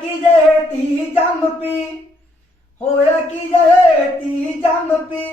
ਕੀ ਜੇ ਤੀ ਜੰਮ ਪੀ, ਹੋਇਆ ਕੀ ਜੇ ਤੀ ਜੰਮ ਪੀ?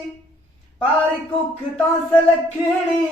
ਪਰ ਕੁੱਖ ਤਾਂ ਸਲਖਣੀ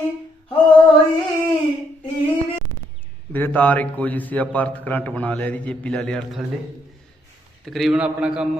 ਹੋਈ ਟੀਵੀ। ਵੀਰੇ, ਤਾਰ ਇੱਕੋ ਜਿਹੀ ਸੀ, ਆਪਾਂ ਅਰਥ ਕਰੰਟ ਬਣਾ ਲਿਆ ਇਹਦੀ, ਜੇਪੀ ਲਾ ਲਿਆ ਅਰਥ ਥੱਲੇ। ਤਕਰੀਬਨ ਆਪਣਾ ਕੰਮ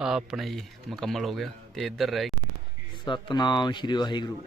ਆ ਆਪਣਾ ਜੀ ਮੁਕੰਮਲ ਹੋ ਗਿਆ ਤੇ ਇੱਧਰ ਰਹਿ ਗਿਆ ਸਤਨਾਮ ਸ਼੍ਰੀ ਵਾਹਿਗੁਰੂ।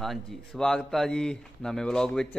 ਹਾਂਜੀ ਸਵਾਗਤ ਆ ਜੀ ਨਵੇਂ ਵਲੌਗ ਵਿੱਚ।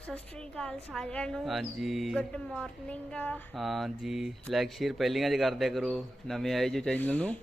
ਸਤਿ ਸ਼੍ਰੀ ਅਕਾਲ ਸਾਰਿਆਂ ਨੂੰ। ਹਾਂਜੀ। ਗੁੱਡ ਮਾਰਨਿੰਗ ਹਾਂਜੀ ਲਾਈਕ ਸ਼ੇਅਰ ਪਹਿਲੀਆਂ ਚ ਕਰਦਿਆ ਕਰੋ ਨਵੇਂ ਆਏ ਜੋ ਚੈਨਲ ਨੂੰ।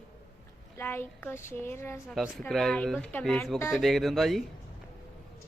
ਲਾਈਕ ਸ਼ੇਅਰ ਸਬਸਕ੍ਰਾਈਬ ਫੇਸਬੁੱਕ ਤੇ ਦੇਖਦੇ ਹੁੰਦਾ ਜੀ।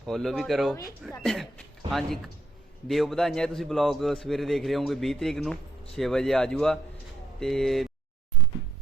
ਫੋਲੋ ਵੀ ਕਰੋ। ਹਾਂਜੀ ਦਿਓ ਵਧਾਈਆਂ। ਤੁਸੀਂ ਬਲੌਗ ਸਵੇਰੇ ਦੇਖ ਰਹੇ ਹੋਵੋਗੇ 20 ਤਰੀਕ ਨੂੰ 6 ਵਜੇ ਆ ਜੂਗਾ ਤੇ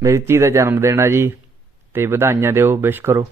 ਮੇਰੀ ਧੀ ਦਾ ਜਨਮ ਦਿਨ ਆ ਜੀ। ਤੇ ਵਧਾਈਆਂ ਦਿਓ ਵਿਸ਼ ਕਰੋ।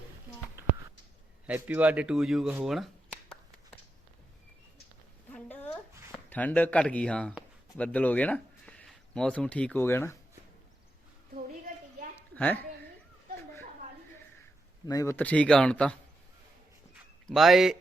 ਹੈਪੀ ਬਰਥਡੇ ਟੂ ਯੂ ਕਹੋ ਹਨਾ? ਠੰਡ। ਠੰਡ ਘਟ ਗਈ ਹਾਂ। ਬੱਦਲ ਹੋ ਗਏ ਨਾ। ਮੌਸਮ ਠੀਕ ਹੋ ਗਿਆ ਨਾ। ਥੋੜੀ ਘਟੀ ਹੈ? ਹੈ ਨਹੀਂ ਪੁੱਤ ਠੀਕ ਆ ਹੁਣ ਤਾਂ। ਬਾਏ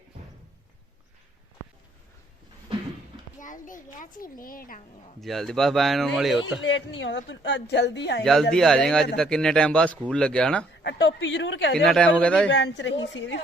ਜਲਦੀ ਗਿਆ ਸੀ ਲੇਟ ਆਉਂਗਾ ਜਲਦੀ ਬਸ ਬੈਨ ਆਉਣ ਵਾਲੇ ਹੋ ਤਾਂ ਲੇਟ ਨਹੀਂ ਆਉਂਦਾ ਤੂੰ ਅੱਜ ਜਲਦੀ ਆਏਗਾ ਜਲਦੀ ਆ ਜਾਏਗਾ ਅੱਜ ਤੱਕ ਕਿੰਨੇ ਟਾਈਮ ਬਾਅਦ ਸਕੂਲ ਲੱਗਿਆ ਹਨਾ ਆ ਟੋਪੀ ਜ਼ਰੂਰ ਕਹਿ ਕਿੰਨਾ time ਹੋ ਗਿਆ ਇਹਦਾ? ਬੈਂਚ ਚ ਰਹੀ ਸੀ ਇਹਦੀ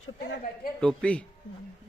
ਛੁੱਟੀਆਂ ਬੈਠੇ ਟੋਪੀ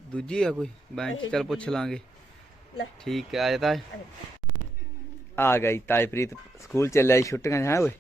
ਦੂਜੀ ਆ ਕੋਈ ਬੈਂਚ ਚੱਲ ਪੁੱਛ ਲਾਂਗੇ ਲੈ ਠੀਕ ਹੈ ਆ ਜਾ ਆ ਗਈ ਤਾਈਪ੍ਰੀਤ ਸਕੂਲ ਚੱਲਿਆ ਸੀ ਛੁੱਟੀਆਂ ਹੈ ਓਏ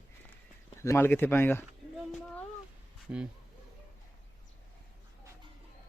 ਮਾਲ ਕਿੱਥੇ ਪਾਏਗਾ ਹੂੰ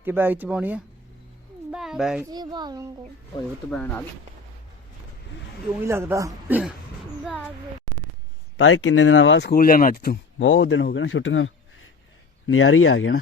ਕਿ ਬੈਗ ਚ ਪਾਉਣੀ ਆ ਬੈਗ- ਬੈਗ ਜੀ ਬਾਲੂੰਗਾ ਓਏ ਉਹ ਤਾਂ ਬੈਨ ਆ ਗਈ ਕਿਉਂ ਹੀ ਲੱਗਦਾ। ਬੈਗ ਤਾਏ, ਕਿੰਨੇ ਦਿਨਾਂ ਬਾਅਦ ਸਕੂਲ ਜਾਣਾ ਅੱਜ ਤੂੰ? ਬਹੁਤ ਦਿਨ ਹੋ ਗਏ ਨਾ ਛੁੱਟੀਆਂ ਨੂੰ। ਨਜ਼ਾਰੇ ਆ ਗਏ ਨਾ।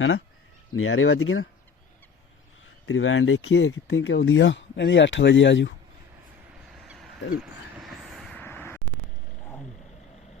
ਹੈਨਾ? ਨਜ਼ਾਰੇ ਵੱਜ ਗਏ ਨਾ। ਤੇਰੀ ਵੈਨ ਦੇਖੀਏ ਕਿੱਥੇ ਕਿ ਆਉਂਦੀ ਆ? ਕਹਿੰਦੀ 8 ਵਜੇ ਆਜੂ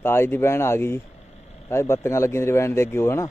ਤਾਜ ਦੀ ਵੈਨ ਆ ਗਈ ਜੀ। ਤਾਜ ਬੱਤੀਆਂ ਲੱਗੀਆਂ ਤੇਰੀ ਵੈਨ ਦੇ ਅੱਗੇ ਉਹ, ਹਨਾ?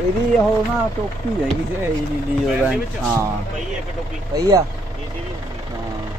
ਇਹਦੀ ਉਹ ਨਾ ਟੋਪੀ ਰਹਿ ਗਈ ਸੀ ਇਹ ਨੀਲੀ ਉਹ ਹਾਂ। ਪਈ ਇੱਕ ਟੋਪੀ। ਪਈ ਆ? ਹਾਂ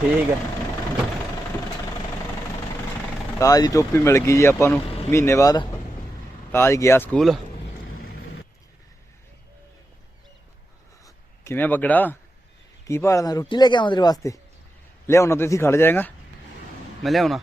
ਠੀਕ ਹੈ। ਤਾਜ ਦੀ ਟੋਪੀ ਮਿਲ ਗਈ ਜੀ ਆਪਾਂ ਨੂੰ ਮਹੀਨੇ ਬਾਅਦ। ਤਾਜ ਗਿਆ ਸਕੂਲ। ਕਿਵੇਂ ਬੱਗੜਾ? ਕੀ ਭਾਲਦਾ ਰੋਟੀ ਲੈ ਕੇ ਆਵਾਂ ਤੇਰੇ ਵਾਸਤੇ? ਲਿਆਉਣਾ ਤੂੰ ਇੱਥੇ ਖੜ ਜਾਏਗਾ। ਮੈਂ ਲਿਆਉਣਾ।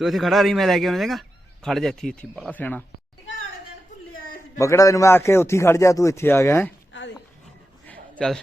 ਤੂੰ ਇੱਥੇ ਖੜਾ ਰਹੀ ਮੈਂ ਲੈ ਕੇ ਆਉਣਾ ਜਾਏਗਾ? ਖੜ ਜਾ ਇੱਥੇ ਇੱਥੇ ਬੜਾ ਸਿਆਣਾ। ਬੱਗੜਾ ਤੈਨੂੰ ਮੈਂ ਆਖੇ ਉੱਥੇ ਖੜ ਜਾ ਤੂੰ ਇੱਥੇ ਆ ਗਿਆ ਹੈਂ? ਚੱਲ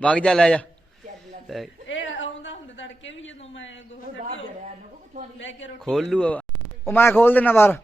ਵਗ ਜਾ ਲੈ ਜਾ। ਇਹ ਆਉਂਦਾ ਹੁੰਦਾ ਤੜਕੇ ਵੀ ਜਦੋਂ ਮੈਂ ਗੋਹਾ ਛੱਡੀ ਲੈ ਕੇ ਰੋਟੀ। ਖੋਲੂ ਉਹ। ਮੈਂ ਖੋਲ ਦੇਣਾ ਬਾਹਰ।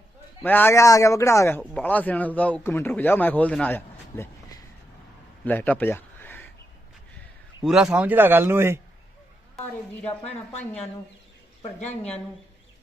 ਮੈਂ ਆ ਗਿਆ ਆ ਗਿਆ ਬੱਗੜਾ ਆ ਗਿਆ। ਬੜਾ ਸਿਆਣਾ ਦਾ ਇੱਕ ਮਿੰਟ ਰੁਕ ਜਾ ਮੈਂ ਖੋਲ ਦੇਣਾ ਆ ਜਾ। ਲੈ। ਲੈ ਟੱਪ ਜਾ। ਪੂਰਾ ਸਮਝਦਾ ਗੱਲ ਨੂੰ ਇਹ। ਸਾਰੇ ਵੀਰਾਂ ਭੈਣਾਂ ਭਾਈਆਂ ਨੂੰ ਭਰਜਾਈਆਂ ਨੂੰ।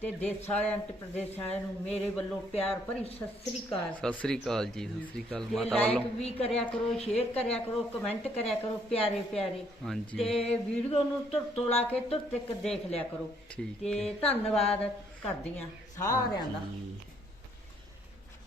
ਤੇ ਦੇਸ਼ ਵਾਲਿਆਂ ਤੇ ਪ੍ਰਦੇਸ਼ ਵਾਲਿਆਂ ਨੂੰ ਮੇਰੇ ਵੱਲੋਂ ਪਿਆਰ ਭਰੀ ਸਤਿ ਸ੍ਰੀ ਅਕਾਲ। ਸਤਿ ਸ੍ਰੀ ਅਕਾਲ ਜੀ ਸਤਿ ਸ੍ਰੀ ਅਕਾਲ ਤੇ ਮਾਤਾ ਲਾਈਕ ਵੱਲੋਂ ਵੀ ਕਰਿਆ ਕਰੋ ਸ਼ੇਅਰ ਕਰਿਆ ਕਰੋ ਕਮੈਂਟ ਕਰਿਆ ਕਰੋ ਪਿਆਰੇ ਪਿਆਰੇ। ਹਾਂਜੀ। ਤੇ ਵੀਡੀਓ ਨੂੰ ਧੁਰ ਤੋਂ ਲਾ ਕੇ ਧੁਰ ਤੱਕ ਦੇਖ ਲਿਆ ਕਰੋ। ਠੀਕ ਤੇ ਧੰਨਵਾਦ ਕਰਦੀਆਂ ਸਾਰਿਆਂ ਦਾ।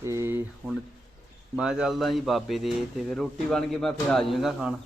ਤੇ ਹੁਣ ਮੈਂ ਚੱਲਦਾ ਜੀ ਬਾਬੇ ਦੇ ਤੇ ਫਿਰ ਰੋਟੀ ਬਣ ਕੇ ਮੈਂ ਫਿਰ ਆ ਜਾਵਾਂਗਾ ਖਾਣ।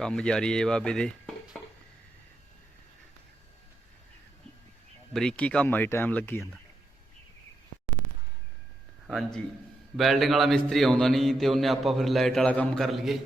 ਕੰਮ ਜਾਰੀ ਹੈ ਬਾਬੇ ਦੇ। ਬਰੀਕੀ ਕੰਮ ਆਈ ਟਾਈਮ ਲੱਗੀ ਜਾਂਦਾ। ਹਾਂਜੀ ਵੈਲਡਿੰਗ ਵਾਲਾ ਮਿਸਤਰੀ ਆਉਂਦਾ ਨਹੀਂ ਤੇ ਉਹਨੇ ਆਪਾਂ ਫਿਰ ਲਾਈਟ ਵਾਲਾ ਕੰਮ ਕਰ ਲਈਏ।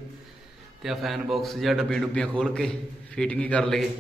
ਤੇ ਆ ਫੈਨ ਬਾਕਸ ਜਾਂ ਡੱਬੇ ਡੁੱਬੀਆਂ ਖੋਲ ਕੇ ਫਿਟਿੰਗ ਹੀ ਕਰ ਲਈਏ।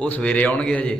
ਉਹ ਸਵੇਰੇ ਆਉਣਗੇ ਹਜੇ।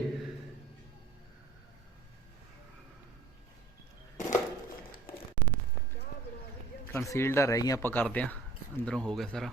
ਕੰਸੀਲਡ ਰਹਿ ਗਈਆਂ, ਆਪਾਂ ਕਰਦੇ ਆ। ਅੰਦਰੋਂ ਹੋ ਗਿਆ ਸਾਰਾ।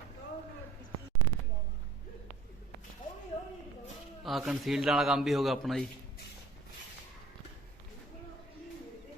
ਆ ਕੰਸੀਲਡ ਵਾਲਾ ਕੰਮ ਵੀ ਹੋ ਗਿਆ ਆਪਣਾ ਜੀ।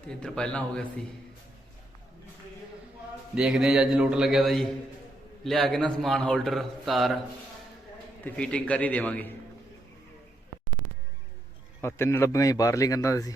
ਤੇ ਇੱਧਰ ਪਹਿਲਾਂ ਹੋ ਗਿਆ ਸੀ। ਦੇਖਦੇ ਆ ਜੀ, ਅੱਜ ਲੋਟ ਲੱਗਿਆ ਦਾ ਜੀ। ਲਿਆ ਕੇ ਨਾ ਸਮਾਨ ਹੋਲਡਰ ਤਾਰ ਤੇ ਫਿਟਿੰਗ ਕਰ ਹੀ ਦੇਵਾਂਗੇ। ਆ ਤਿੰਨ ਡੱਬੀਆਂ ਹੀ ਬਾਹਰਲੀ ਕੰਧਾਂ ਦੇ ਸੀ।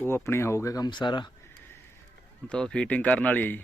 ਉਹ ਆਪਣੀਆਂ ਹੋ ਗਿਆ ਕੰਮ ਸਾਰਾ। ਹੁਣ ਤਾਂ ਫਿਟਿੰਗ ਕਰਨ ਵਾਲੀ ਹੈ ਜੀ।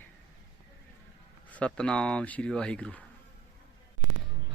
ਸਤਨਾਮ ਸ਼੍ਰੀ ਵਾਹਿਗੁਰੂ।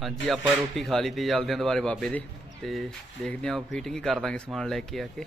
ਹਾਂਜੀ, ਆਪਾਂ ਰੋਟੀ ਖਾ ਲਈ ਤੇ ਚੱਲਦੇ ਆਂ ਦੁਬਾਰੇ ਬਾਬੇ ਦੇ। ਤੇ ਦੇਖਦੇ ਆਂ ਫਿਟਿੰਗ ਹੀ ਕਰ ਦਾਂਗੇ ਸਮਾਨ ਲੈ ਕੇ ਆ ਕੇ।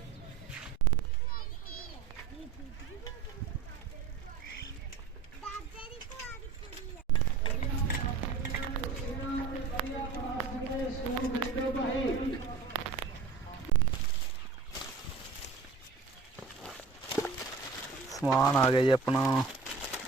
ਸਮਾਨ ਆ ਗਿਆ ਜੀ ਆਪਣਾ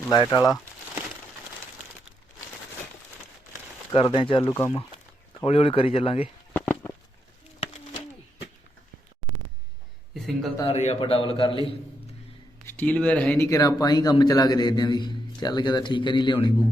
ਲਾਈਟ ਵਾਲਾ। ਕਰਦੇ ਆਂ ਚਾਲੂ ਕੰਮ। ਹੌਲੀ ਹੌਲੀ ਕਰੀ ਚੱਲਾਂਗੇ। ਇਹ ਸਿੰਗਲ ਤਾਰ ਹੀ ਆਪਾਂ ਡਬਲ ਕਰ ਲਈ। ਸਟੀਲ ਵੇਅਰ ਹੈ ਨਹੀਂ ਕਿ ਆਪਾਂ ਹੀ ਕੰਮ ਚਲਾ ਕੇ ਦੇਖਦੇ ਆਂ ਵੀ ਚੱਲ ਗਿਆ ਤਾਂ ਠੀਕ ਹੈ, ਨਹੀਂ ਲਿਆਉਣੀ ਪਊ।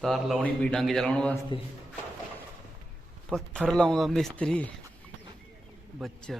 ਤਾਰ ਲਾਉਣੀ ਪਈ ਡੰਗ ਚਲਾਉਣ ਵਾਸਤੇ। ਪੱਥਰ ਲਾਉਂਦਾ ਮਿਸਤਰੀ। ਬੱਚਾ।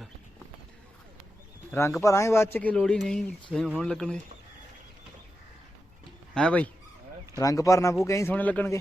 ਰੰਗ ਭਰਾਂਗੇ ਬਾਅਦ ਚ, ਕੀ ਲੋੜ ਹੀ ਨਹੀਂ ਸਹੀ ਹੋਣ ਲੱਗਣਗੇ। ਹੈ ਭਾਈ ਰੰਗ ਭਰਨਾ ਪਊ ਕਹੀਂ ਸੋਹਣੇ ਲੱਗਣਗੇ?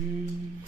ਹੂੰ।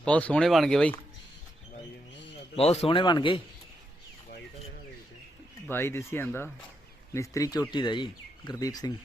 ਬਹੁਤ ਸੋਹਣੇ ਬਣ ਗਏ ਬਾਈ। ਬਹੁਤ ਸੋਹਣੇ ਬਣ ਗਏ। ਬਾਈ ਦਿਸੀ ਜਾਂਦਾ ਮਿਸਤਰੀ ਚੋਟੀ ਦਾ ਜੀ, ਗੁਰਦੀਪ ਸਿੰਘ।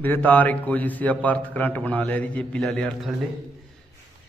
ਵੀਰੇ ਤਾਰ ਇੱਕੋ ਜੀ ਸੀ, ਆਪਾਂ ਅਰਥ ਕਰੰਟ ਬਣਾ ਲਿਆ ਇਹਦੀ ਜੇਪੀ ਲਾ ਲਿਆ ਅਰਥ ਥੱਲੇ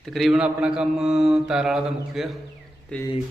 ਤਕਰੀਬਨ ਆਪਣਾ ਕੰਮ ਤਾਰ ਵਾਲਾ ਤਾਂ ਮੁੱਕ ਗਿਆ ਤੇ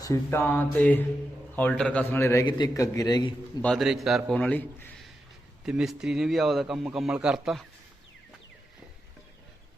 ਸੀਟਾਂ ਤੇ ਹੋਲਡਰ ਕਸਣ ਵਾਲੇ ਰਹਿ ਗਏ ਤੇ ਇੱਕ ਅੱਗੇ ਰਹਿ ਗਈ ਬਾਦਰੇ ਚ ਤਾਰ ਪਾਉਣ ਵਾਲੀ। ਤੇ ਮਿਸਤਰੀ ਨੇ ਵੀ ਆਪਦਾ ਕੰਮ ਮੁਕੰਮਲ ਕਰਤਾ।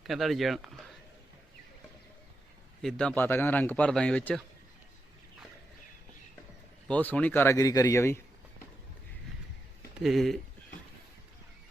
ਕਹਿੰਦਾ ਡਿਜ਼ਾਈਨ ਇਦਾਂ ਪਤਾ ਕਹਿੰਦਾ ਰੰਗ ਭਰ ਦਾਂਗੇ ਵਿੱਚ। ਬਹੁਤ ਸੋਹਣੀ ਕਾਰਾਗਰੀ ਕਰੀ ਆ ਬਈ ਤੇ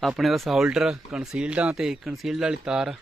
ਆਪਣੇ ਬਸ ਹੋਲਡਰ ਕਨਸੀਲਡਾਂ ਤੇ ਕਨਸੀਲਡ ਵਾਲੀ ਤਾਰ।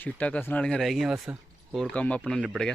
ਸ਼ੀਟਾਂ ਕਸਣ ਵਾਲੀਆਂ ਰਹਿ ਗਈਆਂ ਬਸ ਹੋਰ ਕੰਮ ਆਪਣਾ ਨਿਬੜ ਗਿਆ।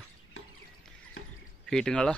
ਫੀਟਿੰਗ ਵਾਲਾ।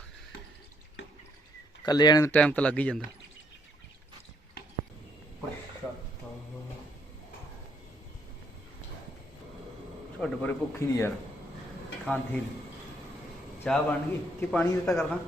ਕੱਲੇ ਜਾਣੇ ਨੂੰ ਟਾਈਮ ਤਾਂ ਲੱਗ ਹੀ ਜਾਂਦਾ। ਛੱਡ ਪਰੇ ਭੁੱਖੀ ਨਹੀਂ ਯਾਰ। ਖਾਂਦੀ। ਚਾਹ ਬਣ ਗਈ। ਕਿ ਪਾਣੀ ਦਿੱਤਾ ਕਰਨਾ?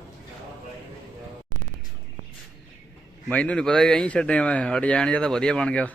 ਮੈਨੂੰ ਨਹੀਂ ਪਤਾ ਐਂ ਛੱਡੇ ਮੈਂ। ਹਟ ਜਾਣ ਜਾਂ ਤਾਂ ਵਧੀਆ ਬਣ ਗਿਆ।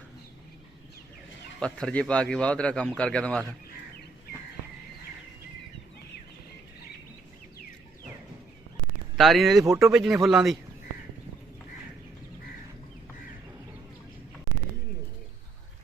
ਪੱਥਰ ਜੇ ਪਾ ਕੇ ਬਾਅਦ ਤੇਰਾ ਕੰਮ ਕਰ ਗਿਆ ਦਿਮਾਗ। ਤਾਰੀ ਨੇ ਇਹਦੀ ਫੋਟੋ ਭੇਜਣੀ ਫੁੱਲਾਂ ਦੀ।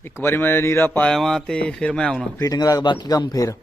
ਇੱਕ ਵਾਰੀ ਮੈਂ ਨੀਰਾ ਪਾਇਆ ਵਾਂ ਤੇ ਫਿਰ ਮੈਂ ਆਉਣਾ। ਫਿਟਿੰਗ ਦਾ ਬਾਕੀ ਕੰਮ ਫਿਰ।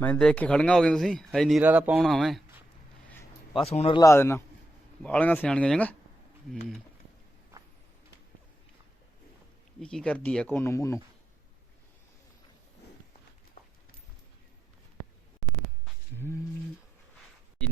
ਮੈਂ ਦੇਖ ਕੇ ਖੜੀਆਂ ਹੋ ਗਏ ਤੁਸੀਂ। ਹਜੇ ਨੀਰਾ ਦਾ ਪਾਉਣਾ ਮੈਂ। ਬਸ ਹੁਣ ਰਲਾ ਦੇਣਾ। ਬਾਲੀਆਂ ਸਿਆਣੀਆਂ ਜਾਂਗਾ ਇਹ ਕੀ ਕਰਦੀ ਆ, ਕੋਨੂ ਮੁੰਨੂ?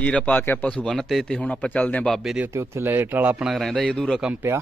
ਜੀ ਪਾ ਕੇ ਆਪਾਂ ਸੁਬਨ ਤੇ ਤੇ ਹੁਣ ਆਪਾਂ ਚੱਲਦੇ ਆਂ ਬਾਬੇ ਦੇ ਉੱਤੇ, ਉੱਥੇ ਲਾਈਟ ਵਾਲਾ ਆਪਣਾ ਰਹਿੰਦਾ, ਇਹ ਅਧੂਰਾ ਕੰਮ ਪਿਆ।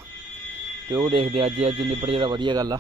ਤੇ ਉਹ ਦੇਖਦੇ ਅੱਜ ਅੱਜ ਨਿਬੜ ਜੇ ਵਧੀਆ ਗੱਲ ਆ।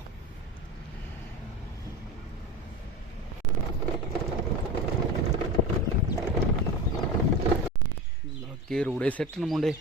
ਲੱਗੇ ਰੋੜੇ ਸਿੱਟਣ ਮੁੰਡੇ।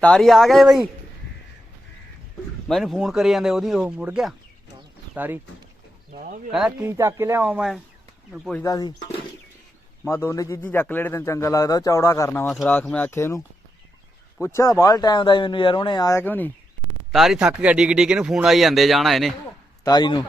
ਤਾਰੀ ਆ ਗਏ ਬਈ। ਮੈਨੂੰ ਫੋਨ ਕਰੀ ਜਾਂਦੇ, ਉਹਦੀ ਉਹ ਮੁੜ ਗਿਆ। ਤਾਰੀ। ਕਹਿੰਦਾ, ਕੀ ਚੱਕ ਕੇ ਲਿਆਵਾਂ ਮੈਂ? ਮੈਨੂੰ ਪੁੱਛਦਾ ਸੀ। ਮੈਂ ਦੋਨੇ ਚੀਜ਼ੀ ਚੱਕ ਲੈੜੇ ਤੈਨੂੰ ਚੰਗਾ ਲੱਗਦਾ, ਉਹ ਚੌੜਾ ਕਰਨਾ ਵਾ ਸਰਾਖ, ਮੈਂ ਆਖੇ ਇਹਨੂੰ। ਪੁੱਛਿਆ ਬਾਹਰ ਟਾਈਮ ਦਾ ਮੈਨੂੰ ਯਾਰ, ਉਹਨੇ ਆਇਆ ਕਿਉਂ ਨਹੀਂ? ਤਾਰੀ ਥੱਕ ਗਿਆ, ਡਿੱਗ ਡਿੱਗ ਨੂੰ ਫੋਨ ਆਈ ਜਾਂਦੇ ਜਾਣਾ ਇਹਨੇ, ਤਾਰੀ ਨੂੰ।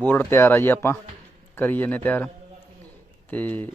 ਬੋਰਡ ਤਿਆਰ ਆ ਜੀ ਆਪਾਂ, ਕਰੀ ਜੰਨੇ ਤਿਆਰ। ਤੇ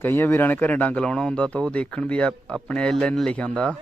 ਕਈਆਂ ਵੀਰਾਂ ਨੇ ਘਰੇ ਡੰਗ ਲਾਉਣਾ ਹੁੰਦਾ ਤਾਂ ਉਹ ਦੇਖਣ ਵੀ ਆਪਣੇ ਐਲ ਐਨ ਲਿਖਿਆ ਹੁੰਦਾ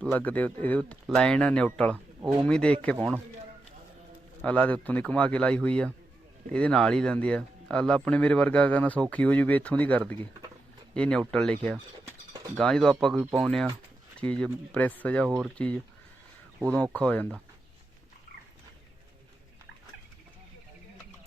ਪਲੱਗ ਦੇ ਇਹਦੇ ਉੱਤੇ ਲਾਈਨ ਨਿਊਟਰਲ ਉਹ ਉਵੇਂ ਦੇਖ ਕੇ ਪਾਉਣ। ਅੱਲਾ ਦੇ ਉੱਤੋਂ ਦੀ ਘੁਮਾ ਕੇ ਲਾਈ ਹੋਈ ਆ, ਇਹਦੇ ਨਾਲ ਹੀ ਲੈਂਦੇ ਆ। ਅੱਲਾ ਆਪਣੇ ਮੇਰੇ ਵਰਗਾ ਕਰਨਾ ਸੌਖੀ ਹੋ ਜੂਵੇ ਇੱਥੋਂ ਦੀ ਕਰ ਦਈਏ ਇਹ ਨਿਊਟਰਲ ਲਿਖਿਆ। ਗਾਂ ਜਦੋਂ ਆਪਾਂ ਕੋਈ ਪਾਉਨੇ ਆ, ਚੀਜ਼ ਪ੍ਰੈਸ ਜਾਂ ਹੋਰ ਚੀਜ਼, ਉਦੋਂ ਔਖਾ ਹੋ ਜਾਂਦਾ।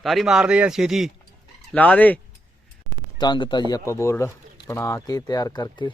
ਤਾਰੀ ਮਾਰਦੇ ਆ ਛੇਤੀ। ਲਾ ਦੇ। ਟੰਗ ਤਾ ਜੀ ਆਪਾਂ ਬੋਰਡ ਬਣਾ ਕੇ ਤਿਆਰ ਕਰਕੇ,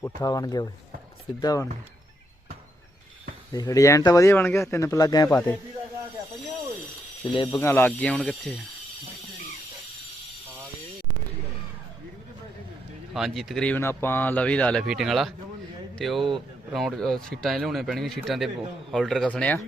ਪੁੱਠਾ ਬਣ ਗਿਆ ਓਏ, ਸਿੱਧਾ ਬਣ ਗਿਆ। ਦੇਖ ਡਿਜ਼ਾਈਨ ਤਾਂ ਵਧੀਆ ਬਣ ਗਿਆ, ਤਿੰਨ ਪਲੱਗ ਐ ਪਾਤੇ। ਜਲੇਬੀਆਂ ਲੱਗ ਗਈਆਂ ਹੁਣ ਕਿੱਥੇ ਹਾਂਜੀ, ਤਕਰੀਬਨ ਆਪਾਂ ਲਵੀ ਲਾ ਲਿਆ ਫੀਟਿੰਗ ਵਾਲਾ। ਤੇ ਉਹ ਰਾਉਂਡ ਸੀਟਾਂ ਇਹ ਲਿਆਉਣੇ ਪੈਣਗੀਆਂ, ਸੀਟਾਂ ਦੇ ਹੋਲਡਰ ਕਸਣੇ ਆ।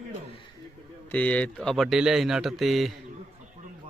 ਤੇ ਆ ਵੱਡੇ ਲਿਆਏ ਨਟ ਤੇ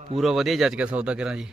ਪੂਰਾ ਵਧੀਆ ਜੱਜ ਕੇ ਸੌਦਾ ਕਰਾਂ ਜੀ।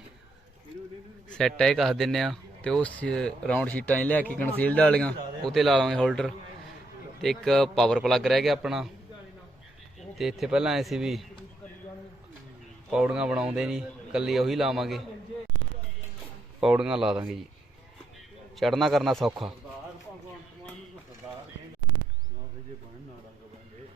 ਸੈੱਟ ਹੈ ਕਸ ਦਿੰਨੇ ਆ। ਤੇ ਉਹ ਰਾਉਂਡ ਸ਼ੀਟਾਂ ਹੀ ਲਿਆ ਕੇ ਕਨਸੀਲਡ ਵਾਲੀਆਂ, ਉਹ ਤੇ ਲਾ ਲਾਂਗੇ ਹੋਲਡਰ ਤੇ ਇੱਕ ਪਾਵਰ ਪਲੱਗ ਰਹਿ ਗਿਆ ਆਪਣਾ। ਤੇ ਇੱਥੇ ਪਹਿਲਾਂ ਐ ਸੀ ਵੀ ਪੌੜੀਆਂ ਬਣਾਉਂਦੇ ਨਹੀਂ ਕੱਲੀ ਉਹੀ ਲਾਵਾਂਗੇ। ਪੌੜੀਆਂ ਲਾ ਦਾਂਗੇ ਜੀ। ਚੜਨਾ ਕਰਨਾ ਸੌਖਾ।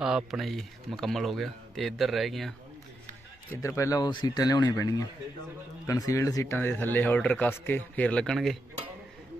ਆ ਆਪਣੇ ਜੀ ਮੁਕੰਮਲ ਹੋ ਗਿਆ ਤੇ ਇੱਧਰ ਰਹਿ ਗਈਆਂ। ਇੱਧਰ ਪਹਿਲਾਂ ਉਹ ਸੀਟਾਂ ਲਿਆਉਣੀਆਂ ਪੈਣਗੀਆਂ। ਕਨਸੀਲਡ ਸੀਟਾਂ ਦੇ ਥੱਲੇ ਹੋਲਡਰ ਕੱਸ ਕੇ ਫੇਰ ਲੱਗਣਗੇ।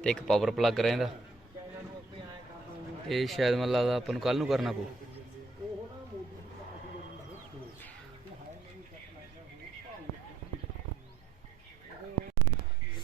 ਤੇ ਇੱਕ ਪਾਵਰ ਪਲੱਗ ਰਹਿੰਦਾ। ਇਹ ਸ਼ਾਇਦ ਮੈਨੂੰ ਲੱਗਦਾ ਆਪਾਂ ਨੂੰ ਕੱਲ ਨੂੰ ਕਰਨਾ ਪਊ।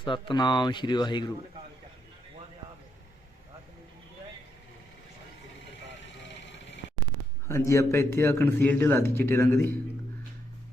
ਸਤਨਾਮ ਸ਼੍ਰੀ ਵਾਹਿਗੁਰੂ। ਹਾਂਜੀ, ਆਪਾਂ ਇੱਥੇ ਆ ਕਨਸੀਲਡ ਲਾਤੀ ਚਿੱਟੇ ਰੰਗ ਦੀ।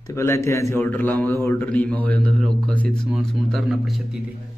ਤੇ ਪਹਿਲਾਂ ਇੱਥੇ ਐਸੇ ਹੋਲਡਰ ਲਾਵਾਂਗੇ ਹੋਲਡਰ ਨੀਮਾ ਹੋ ਜਾਂਦਾ, ਫਿਰ ਔਖਾ ਸੀ ਸਮਾਨ ਸਮੂਨ ਧਰਨਾ ਆਪਣੀ ਛੱਤੀ ਤੇ।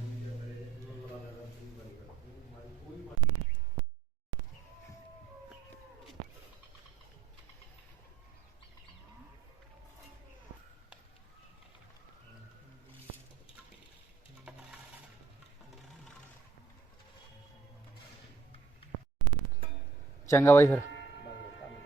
ਚੰਗਾ ਬਾਈ ਫਿਰ।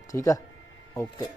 ਠੀਕ ਆ? ਓਕੇ।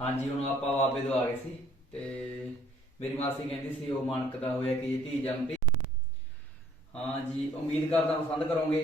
ਹਾਂਜੀ, ਹੁਣ ਆਪਾਂ ਬਾਬੇ ਤੋਂ ਆ ਗਏ ਸੀ ਤੇ ਮੇਰੀ ਮਾਸੀ ਕਹਿੰਦੀ ਸੀ, ਉਹ ਮਾਨਕ ਦਾ ਹੋਇਆ ਕਿ ਧੀ ਜੰਮ ਹਾਂ ਜੀ ਉਮੀਦ ਕਰਦਾ ਪਸੰਦ ਕਰੋਗੇ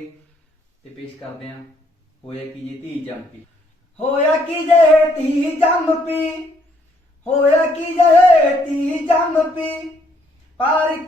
ਤੇ ਪੇਸ਼ ਕਰਦੇ ਹਾਂ। ਹੋਇਆ ਕਿ ਜੇ ਧੀ ਜੰਮ ਹੋਇਆ ਕਿ ਜੇ ਧੀ ਜੰਮ ਹੋਇਆ ਕਿ ਜੇ ਧੀ ਜੰਮ ਪਈ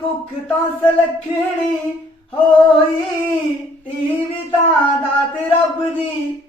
ਕੁੱਖ ਤਾਂ ਸਲਖਣੀ ਹੋਈ ਧੀ ਵੀ ਤਾਂ ਦਾਤ ਰੱਬ ਦੀ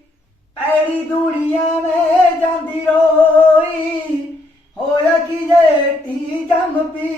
ਐੜੀ ਦੁਨੀਆ ਵਿੱਚ ਜਾਂਦੀ ਰੋਈ। ਹੋਇਆ ਕਿ ਜੇ ਧੀ ਜੰਮ ਪੀ?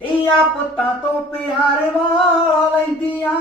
ਧੀਆਂ ਪੁੱਤਾਂ ਤੋਂ ਪਿਆਰ ਵਾਲਾ ਲੈਂਦੀਆਂ,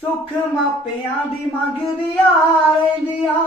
ਸੁੱਖ ਮਾਪਿਆਂ ਦੀ ਮੰਗਦੀਆਂ ਲੈਂਦੀਆਂ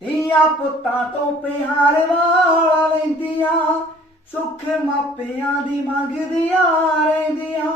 ਧੀਆਂ ਪੁੱਤਾਂ ਤੋਂ ਪਿਆਰ ਵਾਲਾ ਲੈਂਦੀਆਂ ਸੁੱਖ ਮਾਪਿਆਂ ਦੀ ਮੰਗਦੀਆਂ ਰਹਿੰਦੀਆਂ।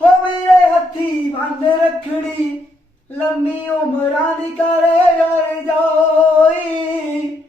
ਹੋ ਮੇਰੇ ਹੱਥੀ ਬੰਦ ਰੱਖੜੀ, ਲੰਮੀ ਉਮਰਾਂ ਦੀ ਕਰੇ ਯਾਰ ਜੋਈ।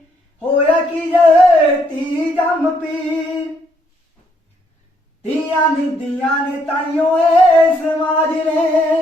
ਹੋਇਆ ਕਿ ਜੇ ਤੀ ਜੰਮ ਪੀ ਧੀਆਂ ਨਿੰਦੀਆਂ ਨੇ ਤਾਈਓ ਏ ਸਮਾਜ ਨੇ।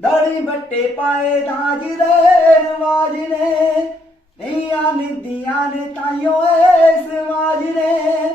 ਦੜੀ ਬੱਟੇ ਪਾਏ ਦਾਜ ਦੇ ਰਵਾਜ ਨੇ। ਧੀਆਂ ਨਿੰਦੀਆਂ ਨੇ ਤਾਈਓ ਏ ਸਮਾਜ ਨੇ,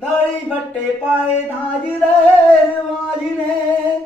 ਦਾੜੀ ਬੱਟੇ ਪਾਏ ਦਾਜ ਦੇ ਰਵਾਜ ਨੇ।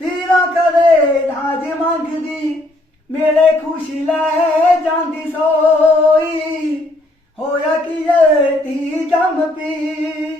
ਤੀਰਾ ਕਦੇ ਦਾਜ ਮੰਗਦੀ, ਮੇਰੇ ਖੁਸ਼ੀ ਲੈ ਜਾਂਦੀ ਸੋਈ। ਹੋਇਆ ਕਿ ਇਹ ਤੀ ਜੰਮ ਪੀ?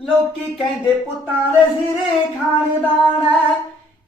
ਲੋਕੀ ਕਹਿੰਦੇ ਪੁੱਤਾਂ ਦੇ ਸਿਰੇ ਖਾਨਦਾਨ ਹੈ,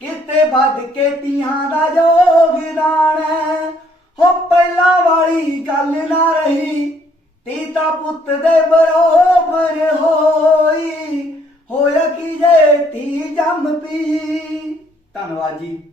ਕਿਤੇ ਵੱਧ ਕੇ ਧੀਆਂ ਦਾ ਯੋਗਦਾਨ ਹੈ। ਹੋ ਪਹਿਲਾਂ ਵਾਲੀ ਗੱਲ ਨਾ ਰਹੀ। ਤੀ ਪੁੱਤ ਦੇ ਬਰੋਬਰ ਹੋਈ। ਹੋਇਆ ਕਿ ਜੇ ਤੀ ਜੰਮ ਪੀ ਧੰਨਵਾਦ ਜੀ।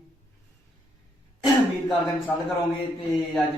ਉਮੀਦ ਕਰਦੇ ਹਾਂ ਪਸੰਦ ਕਰੋਗੇ ਤੇ ਅੱਜ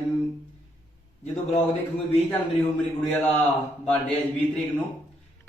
ਜਦੋਂ ਬਲੌਗ ਦੇਖੋਗੇ 20 ਜਨਵਰੀ ਨੂੰ ਮੇਰੀ ਗੁੜੀਆ ਦਾ ਬਰਥਡੇ ਹੈ 20 ਤਰੀਕ ਨੂੰ।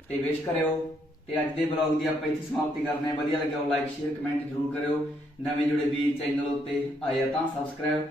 ਤੇ ਵਿਸ਼ ਕਰਿਓ। ਤੇ ਅੱਜ ਦੇ ਬਲੌਗ ਦੀ ਆਪਾਂ ਇੱਥੇ ਸਮਾਪਤੀ ਕਰਦੇ ਹਾਂ। ਵਧੀਆ ਲੱਗਿਆ ਲਾਈਕ ਸ਼ੇਅਰ ਕਮੈਂਟ ਜ਼ਰੂਰ ਕਰਿਓ। ਨਵੇਂ ਜੁੜੇ ਵੀਰ ਚੈਨਲ ਉੱਤੇ ਆਇਆ ਤਾਂ ਸਬਸਕ੍ਰਾਈਬ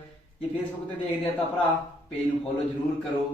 ਜੇ ਫੇਸਬੁੱਕ ਤੇ ਦੇਖਦੇ ਆ ਤਾਂ ਭਰਾ ਪੇਜ ਨੂੰ ਫੋਲੋ ਜ਼ਰੂਰ ਕਰੋ।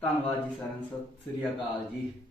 ਧੰਨਵਾਦ ਜੀ ਸਾਰਿਆਂ ਸਤਿ ਸ੍ਰੀ ਅਕਾਲ ਜੀ।